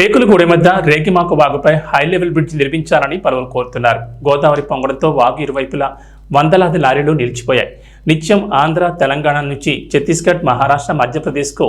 టేకులగూడెం మధ్య రేగిమాకు వాగుపై హై లెవెల్ బ్రిడ్జ్ నిర్మించాలని పలువురు కోరుతున్నారు. గోదావరి పొంగడంతో వాగు ఇరువైపులా వందలాది లారీలు నిలిచిపోయాయి. నిత్యం ఆంధ్ర తెలంగాణ నుంచి ఛత్తీస్గఢ్ మహారాష్ట్ర మధ్యప్రదేశ్కు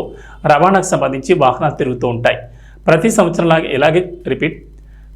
రవాణాకు సంబంధించి వాహనాలు తిరుగుతూ ఉంటాయి. ప్రతి సంవత్సరంలాగే ఇలాగే రిపీట్.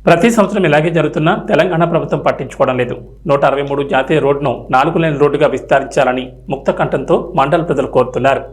ప్రతి సంవత్సరం ఇలాగే జరుగుతున్నా తెలంగాణ ప్రభుత్వం పట్టించుకోవడం లేదు. నూట అరవై మూడు జాతీయ రోడ్డును నాలుగు లేని రోడ్డుగా విస్తరించాలని ముక్త కంఠంతో మండల ప్రజలు కోరుతున్నారు.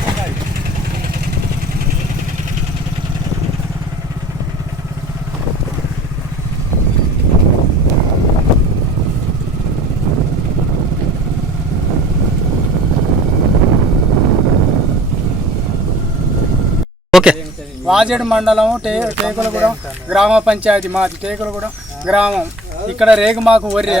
వాజేడు మండలం టే టేకులగూడెం గ్రామ పంచాయతీ మాది టేకులగూడెం గ్రామం. ఇక్కడ రేగుమాకు వర్య.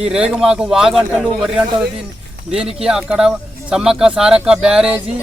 ఈ రేగుమాకు వాగంటలు వరి గంటలు దీని దీనికి అక్కడ సమ్మక్క సారక్క బ్యారేజీ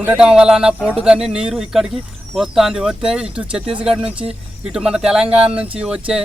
ఉండటం వలన పోటుదని నీరు ఇక్కడికి వస్తుంది. వస్తే ఇటు ఛత్తీస్గఢ్ నుంచి ఇటు మన తెలంగాణ నుంచి వచ్చే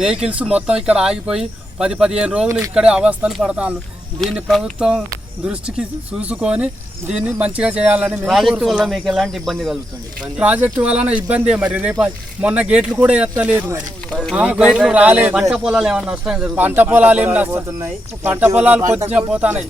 వెహికల్స్ మొత్తం ఇక్కడ ఆగిపోయి పది పదిహేను రోజులు ఇక్కడే అవస్థలు పడతాను దీన్ని ప్రభుత్వం దృష్టికి చూసుకొని దీన్ని మంచిగా చేయాలని ప్రాజెక్టు వల్ల మీకు ఎలాంటి ఇబ్బంది కలుగుతుంది? ప్రాజెక్టు వలన ఇబ్బంది మరి? రేపు మొన్న గేట్లు కూడా ఎత్తలేదు మరి. ఆ, గేట్లు రాలేదు పంట పొలాలు ఏమన్నా నష్టం జరుగుతుంది పంట పొలాలు ఏం నష్టపోతున్నాయి పంట పొలాలు కొద్దిగా పోతాయి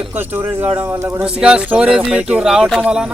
ఎక్కువ స్టోరేజ్ కావడం వల్ల కూడా స్టోరేజ్ ఇటు రావటం వలన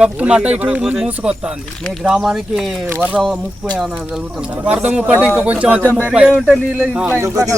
గప్పుమంట ఇటు మూసుకొస్తుంది. మీ గ్రామానికి వరద ముప్పు ఏమైనా జరుగుతుందా? వరద ముప్పటి ఇంకా కొంచెం ముప్పై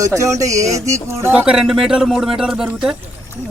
వచ్చే ఉంటే ఏది కూడా ఇంకొక రెండు మీటర్లు మూడు మీటర్లు పెరిగితే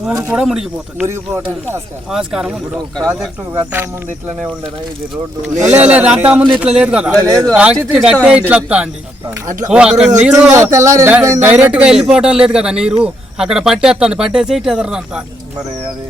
ఊరు కూడా మునిగిపోతుంది. మురిగిపోవడానికి ఆస్కారం. ఆస్కారం ఉంది. ప్రాజెక్టు ముందు ఇట్లనే ఉండేనా? ఇది రోడ్డు లే, లేదు అంతా ముందు ఇట్లా లేదు కదా. కట్టే ఇట్లా వస్తుంది అట్లా ఓ, అక్కడ నీరు? డైరెక్ట్గా వెళ్ళిపోవటం లేదు కదా నీరు. అక్కడ పట్టేస్తుంది. పట్టేసి ఇటు ఎదరదంతా మరి అది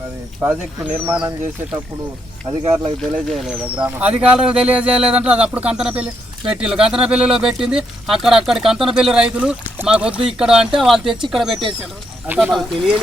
మరి ప్రాజెక్టు నిర్మాణం చేసేటప్పుడు అధికారులకు తెలియజేయలేదా గ్రామ అధికారులకు తెలియజేయలేదంటే అది అప్పుడు కంతనపల్లి పెట్టిల్లు. కంతనపల్లిలో పెట్టింది. అక్కడ అక్కడ కంతనపల్లి రైతులు మాకు వద్దు ఇక్కడ అంటే వాళ్ళు తెచ్చి ఇక్కడ పెట్టేసారు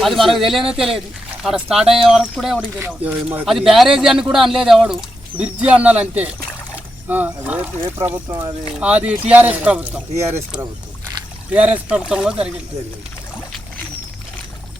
అది మనకు తెలియనే తెలియదు. అక్కడ స్టార్ట్ అయ్యే వరకు కూడా ఎవరికి తెలియదు. అది బ్యారేజీ అని కూడా అనలేదు ఎవడు. బ్రిడ్జి అన్నాలు అంతే అది టిఆర్ఎస్ ప్రభుత్వం. టీఆర్ఎస్ ప్రభుత్వం. టిఆర్ఎస్ ప్రభుత్వంలో జరిగింది.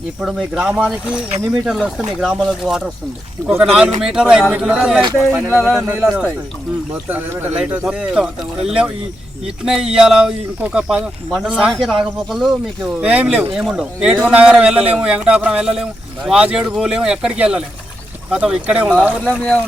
ఇప్పుడు మీ గ్రామానికి ఎన్ని మీటర్లు వస్తే మీ గ్రామంలోకి వాటర్ వస్తుంది? ఇంకొక నాలుగు మీటర్లు ఐదు మీటర్లు మొత్తం లైట్ మొత్తం వెళ్ళాం. ఈ- ఇట్నే ఇవాళ ఇంకొక ప- మండలానికి రాకపోకలు మీకు ఏం లేవు. ఏముండవు. ఏటూరు నగరం వెళ్ళలేము వెంకటాపురం వెళ్ళలేము వాజేడు పోలేము ఎక్కడికి వెళ్ళలేము. మొత్తం ఇక్కడే ఉన్నాం